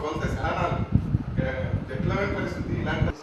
కొంత శానాలు విప్లవమైన పరిస్థితి ఇలాంటి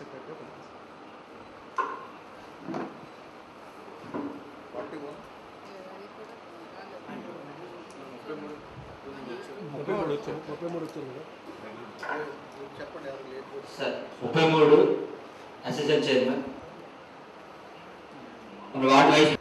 ముప్పై మూడు assistant chairman. Ward wise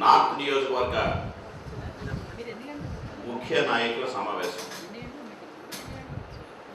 north నియోజకవర్గ ముఖ్య నాయకుల సమావేశం.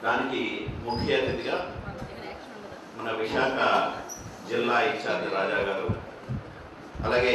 దానికి ముఖ్య అతిథిగా మన విశాఖ జిల్లా ఇన్ఛార్జ్ రాజా గారు అలాగే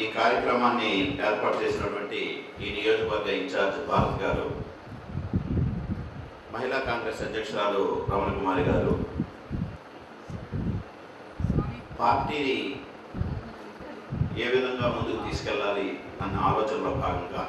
ఈ కార్యక్రమాన్ని ఏర్పాటు చేసినటువంటి ఈ నియోజకవర్గ ఇన్ఛార్జ్ భారత్ గారు మహిళా కాంగ్రెస్ అధ్యక్షురాలు రమణ కుమారి గారు పార్టీని ఏ విధంగా ముందుకు తీసుకెళ్ళాలి అన్న ఆలోచనలో భాగంగా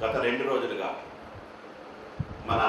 గత రెండు రోజులుగా మన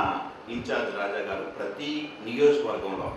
ఇన్ఛార్జ్ రాజా గారు ప్రతి నియోజకవర్గంలో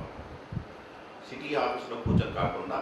సిటీ ఆఫీస్లో కూర్చొని కాకుండా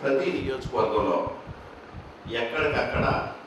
ప్రతి నియోజకవర్గంలో ఎక్కడికక్కడ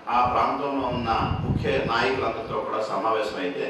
ఆ ప్రాంతంలో ఉన్న ముఖ్య నాయకులందరితో కూడా సమావేశం అయితే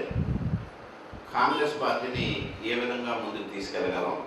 కాంగ్రెస్ పార్టీని ఏ విధంగా ముందుకు తీసుకెళ్ళగలం?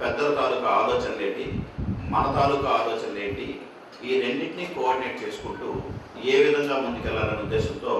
పెద్దల తాలూకా ఆలోచనలు మన తాలూకా ఆలోచన ఈ రెండింటినీ కోఆర్డినేట్ చేసుకుంటూ ఏ విధంగా ముందుకెళ్ళాలనే ఉద్దేశంతో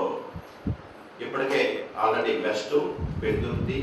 ఇప్పటికే already west Pendurthi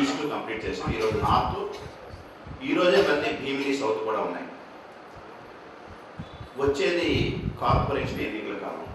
east complete చేసాం ఈరోజు నార్త్ ఈరోజే ప్రతి భీమిని సౌత్ కూడా ఉన్నాయి. వచ్చేది కార్పొరేషన్ ఎన్నికల కాలం.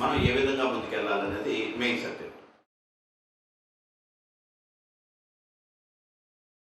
మనం ఏ విధంగా ముందుకెళ్ళాలనేది మెయిన్ సబ్జెక్ట్